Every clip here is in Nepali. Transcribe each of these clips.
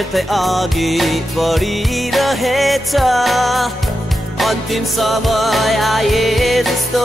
बिस्तारै अघि बढिरहेछ। अन्तिम समय आए जस्तो।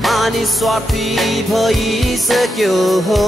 मानिस स्वार्थी भइसक्यो हो।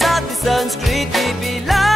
जाति संस्कृति बिलाइ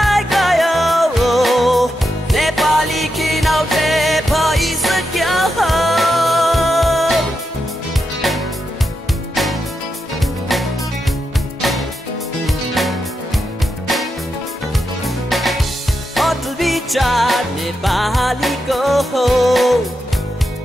विचार नेपालीको हो।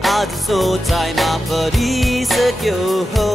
आज सोचाइमा परिसक्यो हो।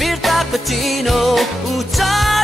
वीरताको चिनो उच्च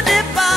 नेपाल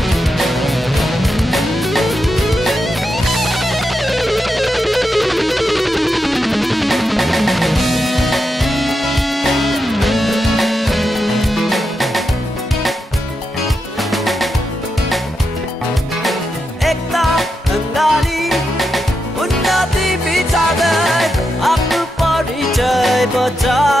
your.